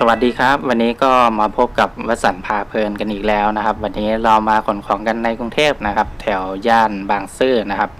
สวัสดีครับ วันนี้ก็มาพบกับวสันต์พาเพลินกันอีกแล้วนะครับ วันนี้เรามาขนของกันในกรุงเทพนะครับ แถวย่านบางซื่อนะครับ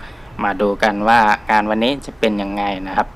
มาดูกันว่างานวันนี้จะเป็นยังไงนะครับ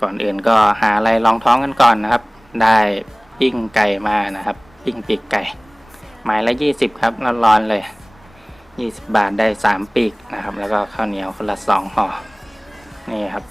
ก่อนอื่นก็หาอะไรรองท้องกันก่อนนะครับ ได้ปิ้งไก่มานะครับ ปิ้งปีกไก่ไม้ละยี่สิบครับร้อนๆเลยยี่สิบบาทได้สามปีกนะครับ แล้วก็ข้าวเหนียวคนละสองห่อนี่ครับ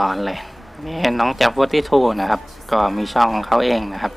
ร้อนๆเลย นี่น้องแจ็บวที่ทูนะครับ ก็มีช่องของเขาเองนะครับ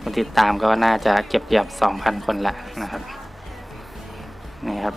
คนติดตามก็น่าจะเก็บเยียบสองพันคนละนะครับ นี่ครับ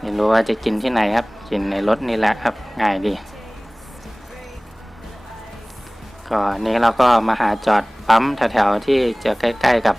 ไม่รู้ว่าจะกินที่ไหนครับ กินในรถนี่แหละครับ ง่ายดี ก็นี้เราก็มาหาจอดปั๊มแถวๆที่จะใกล้ ๆกับ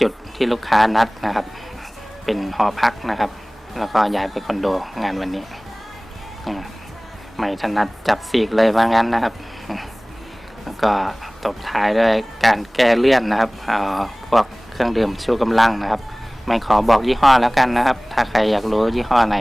จุดที่ลูกค้านัดนะครับ เป็นหอพักนะครับ แล้วก็ย้ายไปคอนโดงานวันนี้อืม ไม่ถนัดจับสีกเลยว่างั้นนะครับ แล้วก็ตบท้ายด้วยการแก้เลื่อนนะครับเอาพวกเครื่องดื่มชูกำลังนะครับ ไม่ขอบอกยี่ห้อแล้วกันนะครับ ถ้าใครอยากรู้ยี่ห้อไหน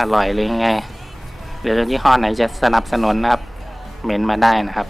อร่อยหรือยังไงหรือยี่ห้อไหนจะสนับสนุนนะครับ เมนมาได้นะครับ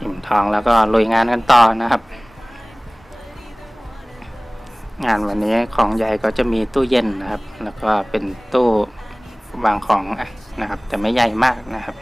อิ่มท้องแล้วก็ลุยงานกันต่อนะครับ งานวันนี้ของใหญ่ก็จะมีตู้เย็นนะครับ แล้วก็เป็นตู้ วางของอะนะครับแต่ไม่ใหญ่มากนะครับ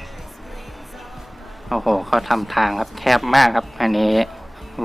โอ้โหเขาทำทางครับแคบมากครับ อันนี้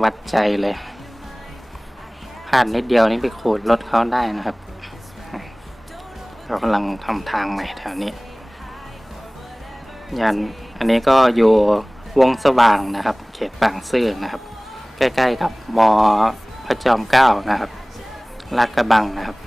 วัดใจเลยพลาดนิดเดียวนี่ไปขูดรถเขาได้นะครับเขากำลังทำทางใหม่แถวนี้ ยันอันนี้ก็อยู่วงสว่างนะครับ เขตบางซื่อนะครับ ใกล้ๆกับมอพระจอมเกล้านะครับลาดกระบังนะครับ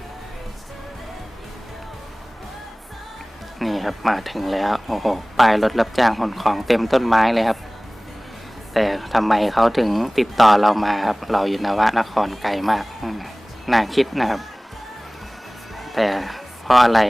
นี่ครับมาถึงแล้วโอ้โหป้ายรถรับจ้างขนของเต็มต้นไม้เลยครับ แต่ทำไมเขาถึงติดต่อเรามาครับ เราอยู่นวะนครไกลมากน่าคิดนะครับ แต่เพราะอะไร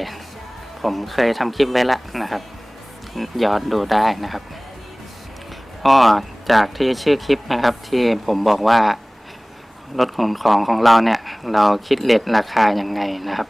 ผมเคยทำคลิปไว้แล้วนะครับย้อนดูได้นะครับอ้อจากที่ชื่อคลิปนะครับ ที่ผมบอกว่ารถขนของของเราเนี่ย เราคิดเลทราคายังไงนะครับ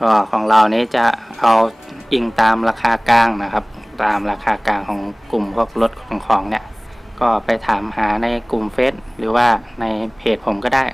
ก็ของเรานี้จะเอาอิงตามราคากลางนะครับ ตามราคากลางของกลุ่มพวกรถของของเนี่ย ก็ไปถามหาในกลุ่มเฟซหรือว่าในเพจผมก็ได้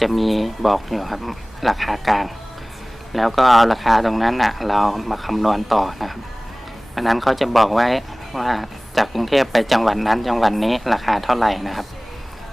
จะมีบอกอยู่ครับราคากลาง แล้วก็เอาราคาตรงนั้นอะ เรามาคำนวณต่อนะครับอันนั้นเขาจะบอกไว้ว่าจากกรุงเทพไปจังหวัดนั้นจังหวัดนี้ราคาเท่าไหร่นะครับ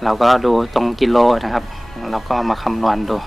เราก็ดูตรงกิโลนะครับ เราก็มาคำนวณดู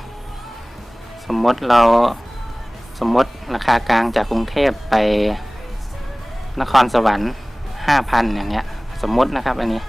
สมมติเรา สมมติราคากลางจากกรุงเทพไปนครสวรรค์ห้าพันอย่างเงี้ย สมมตินะครับอันนี้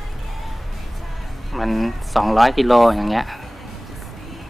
มันสองร้อยกิโลอย่างเงี้ย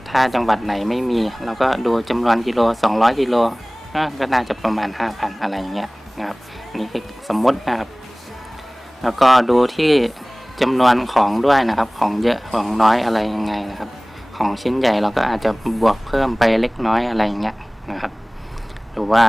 ถ้าจังหวัดไหนไม่มี เราก็ดูจำนวนกิโลสองร้อยกิโลก็น่าจะประมาณห้าพันอะไรอย่างเงี้ยนะครับนนี้คือสมมตินะครับ แล้วก็ดูที่จำนวนของด้วยนะครับ ของเยอะของน้อยอะไรยังไงนะครับ ของชิ้นใหญ่เราก็อาจจะบวกเพิ่มไปเล็กน้อยอะไรอย่างเงี้ยนะครับ หรือว่า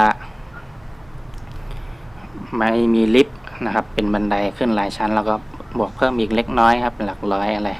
ไม่มีลิฟต์นะครับ เป็นบันไดขึ้นหลายชั้นเราก็บวกเพิ่มอีกเล็กน้อยครับ หลักร้อยอะไร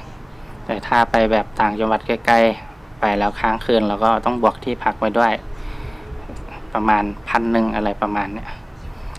แต่ถ้าไปแบบต่างจังหวัดใกล้ๆไปแล้วค้างคืนเราก็ต้องบวกที่พักไว้ด้วย ประมาณพันหนึ่งอะไรประมาณเนี้ย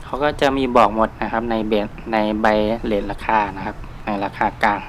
เขาก็จะมีบอกหมดนะครับในเบในใบเลทราคานะครับ ในราคากลาง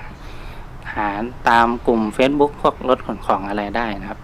หารตามกลุ่ม Facebook พวกรถขนของอะไรได้นะครับ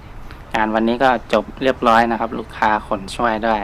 งานวันนี้ก็จบเรียบร้อยนะครับ ลูกค้าขนช่วยด้วย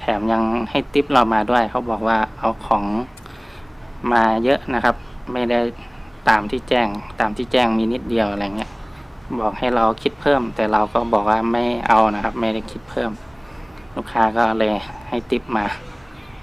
แถมยังให้ติปเรามาด้วย เขาบอกว่าเอาของมาเยอะนะครับ ไม่ได้ตามที่แจ้ง ตามที่แจ้งมีนิดเดียวอะไรเงี้ยบอกให้เราคิดเพิ่ม แต่เราก็บอกว่าไม่เอานะครับ ไม่ได้คิดเพิ่ม ลูกค้าก็เลยให้ติปมา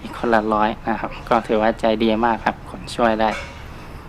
อีกคนละร้อยนะครับ ก็ถือว่าใจดีมากครับขนช่วยได้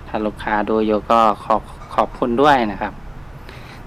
ถ้าลูกค้าดูอยู่ก็ขอบขอบคุณด้วยนะครับ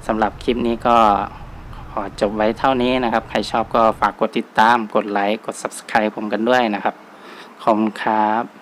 สำหรับคลิปนี้ก็ ขอจบไว้เท่านี้นะครับ ใครชอบก็ฝากกดติดตาม กดไลค์ กด Subscribe ผมกันด้วยนะครับ ขอบคุณครับ